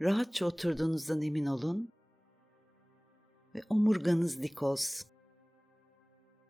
Rahatça oturduğunuzdan emin olun ve omurganız dik olsun.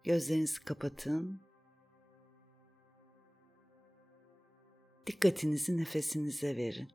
Gözlerinizi kapatın. Dikkatinizi nefesinize verin.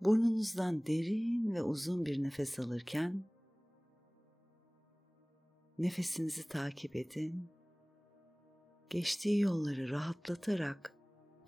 Burnunuzdan derin ve uzun bir nefes alırken nefesinizi takip edin. Geçtiği yolları rahatlatarak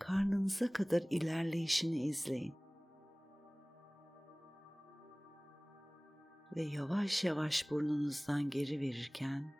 karnınıza kadar ilerleyişini izleyin. Ve yavaş yavaş burnunuzdan geri verirken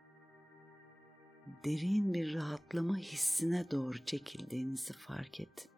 derin bir rahatlama hissine doğru çekildiğinizi fark edin.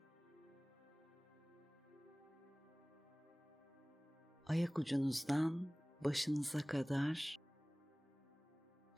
Ayak ucunuzdan başınıza kadar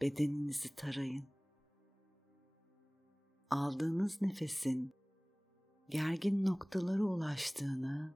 bedeninizi tarayın. Aldığınız nefesin gergin noktalara ulaştığını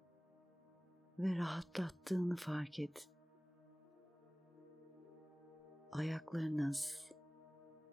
ve rahatlattığını fark edin. Ayaklarınız,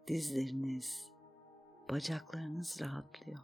dizleriniz, bacaklarınız rahatlıyor.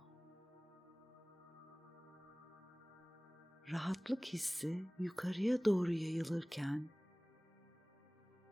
Rahatlık hissi yukarıya doğru yayılırken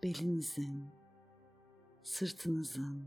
belinizin, sırtınızın,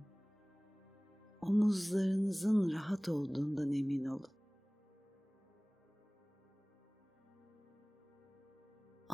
omuzlarınızın rahat olduğundan emin olun.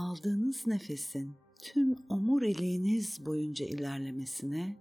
Aldığınız nefesin tüm omuriliğiniz boyunca ilerlemesine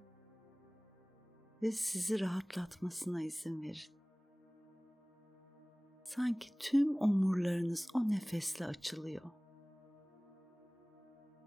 ve sizi rahatlatmasına izin verin. Sanki tüm omurlarınız o nefesle açılıyor.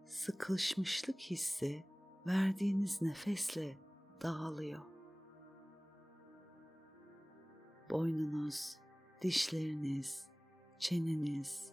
Sıkışmışlık hissi verdiğiniz nefesle dağılıyor. Boynunuz, dişleriniz, çeneniz,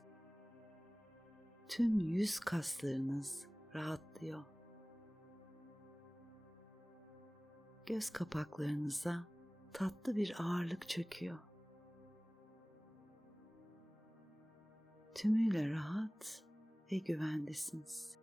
tüm yüz kaslarınız rahatlıyor. Göz kapaklarınıza tatlı bir ağırlık çöküyor. Tümüyle rahat ve güvendesiniz.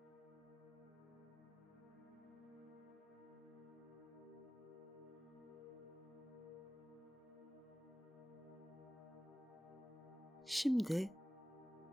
Şimdi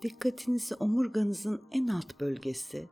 dikkatinizi omurganızın en alt bölgesi,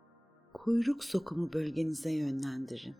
kuyruk sokumu bölgenize yönlendirin.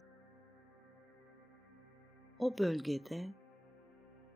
O bölgede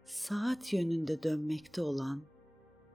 saat yönünde dönmekte olan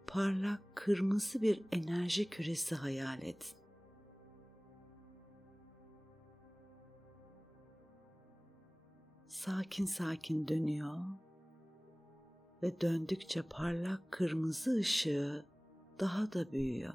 parlak kırmızı bir enerji küresi hayal edin. Sakin sakin dönüyor ve döndükçe parlak kırmızı ışığı daha da büyüyor.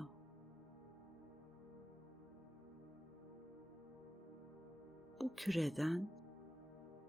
Bu küreden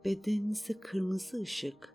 bedeninize kırmızı ışık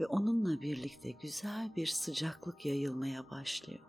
ve onunla birlikte güzel bir sıcaklık yayılmaya başlıyor.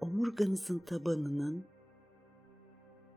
Omurganızın tabanının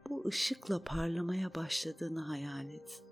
bu ışıkla parlamaya başladığını hayal edin.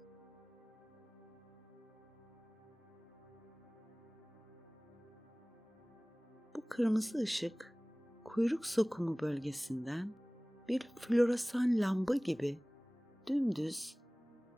Kırmızı ışık kuyruk sokumu bölgesinden bir floresan lamba gibi dümdüz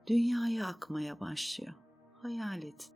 dünyaya akmaya başlıyor. Hayal edin.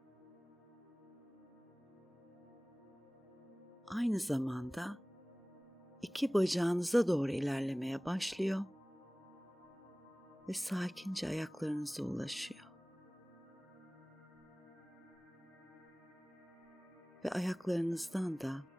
Aynı zamanda iki bacağınıza doğru ilerlemeye başlıyor ve sakince ayaklarınıza ulaşıyor. Ve ayaklarınızdan da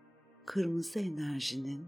kırmızı enerjinin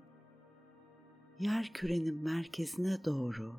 yer kürenin merkezine doğru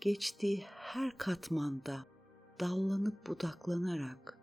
geçtiği her katmanda dallanıp budaklanarak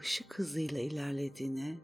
ışık hızıyla ilerlediğine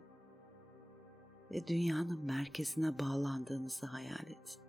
ve dünyanın merkezine bağlandığınızı hayal edin.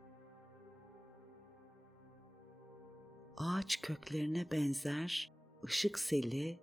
Ağaç köklerine benzer ışık seli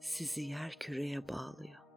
sizi yer küreye bağlıyor.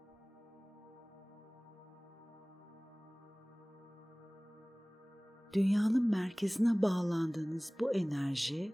Dünyanın merkezine bağlandığınız bu enerji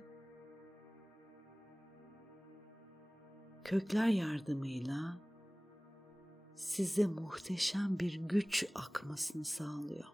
kökler yardımıyla size muhteşem bir güç akmasını sağlıyor.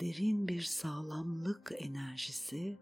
Derin bir sağlamlık enerjisi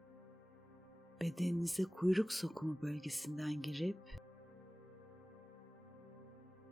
bedeninize kuyruk sokumu bölgesinden girip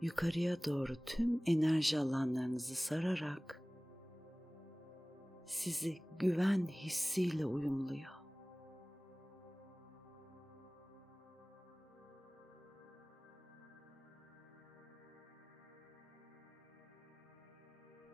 yukarıya doğru tüm enerji alanlarınızı sararak sizi güven hissiyle uyumluyor.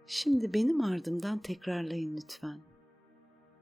Şimdi benim ardımdan tekrarlayın lütfen.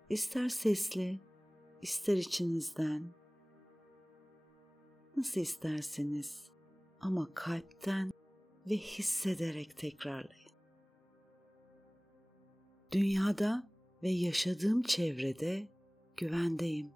İster sesli, ister içinizden. Nasıl isterseniz ama kalpten ve hissederek tekrarlayın. Dünyada ve yaşadığım çevrede güvendeyim.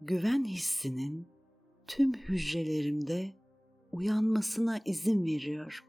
Güven hissinin tüm hücrelerimde uyanmasına izin veriyorum.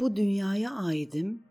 Bu dünyaya aidim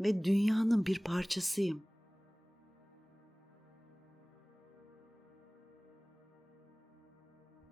ve dünyanın bir parçasıyım.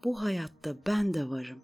Bu hayatta ben de varım.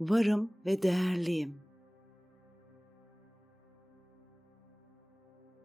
Varım ve değerliyim.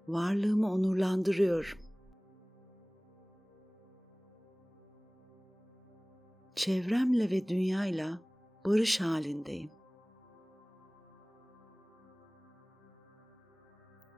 Varlığımı onurlandırıyorum. Çevremle ve dünyayla barış halindeyim.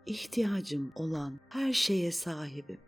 İhtiyacım olan her şeye sahibim.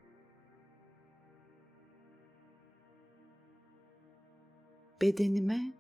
Bedenime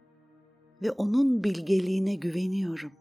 ve onun bilgeliğine güveniyorum.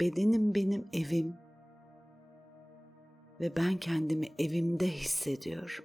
Bedenim benim evim ve ben kendimi evimde hissediyorum.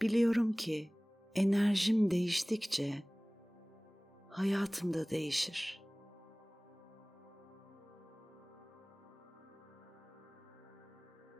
Biliyorum ki enerjim değiştikçe hayatım da değişir.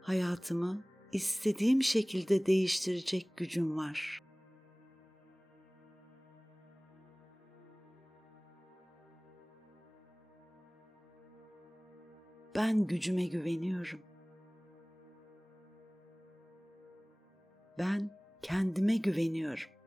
Hayatımı istediğim şekilde değiştirecek gücüm var. Ben gücüme güveniyorum. Ben kendime güveniyorum.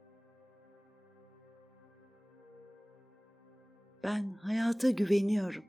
Ben hayata güveniyorum.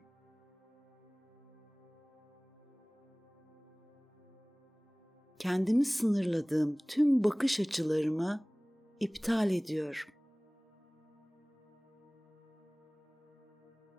Kendimi sınırladığım tüm bakış açılarımı iptal ediyorum.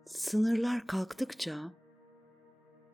Sınırlar kalktıkça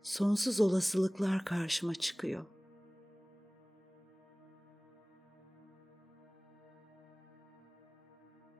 sonsuz olasılıklar karşıma çıkıyor.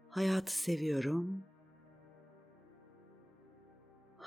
Hayatı seviyorum.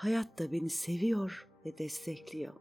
Hayat da beni seviyor ve destekliyor.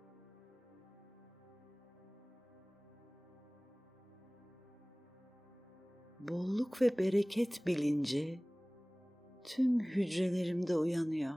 Bolluk ve bereket bilinci tüm hücrelerimde uyanıyor.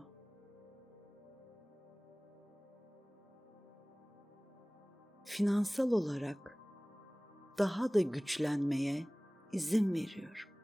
Finansal olarak daha da güçlenmeye izin veriyorum.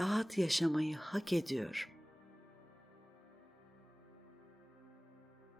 Rahat yaşamayı hak ediyorum.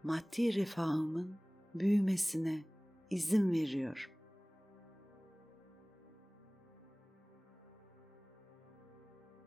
Maddi refahımın büyümesine izin veriyorum.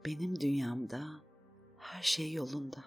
Benim dünyamda her şey yolunda.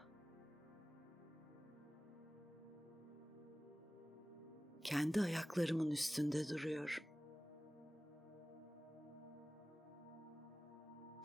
Kendi ayaklarımın üstünde duruyorum.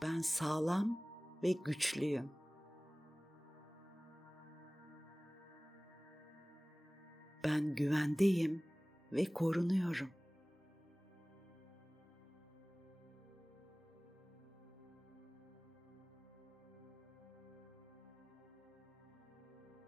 Ben sağlam ve güçlüyüm. Ben güvendeyim ve korunuyorum.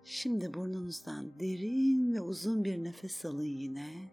Şimdi burnunuzdan derin ve uzun bir nefes alın yine.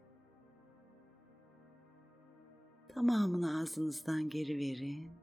Tamamını ağzınızdan geri verin.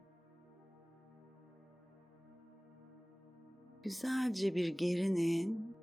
Güzelce bir gerinin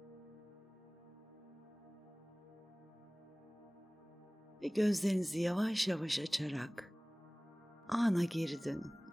ve gözlerinizi yavaş yavaş açarak ana geri dönün.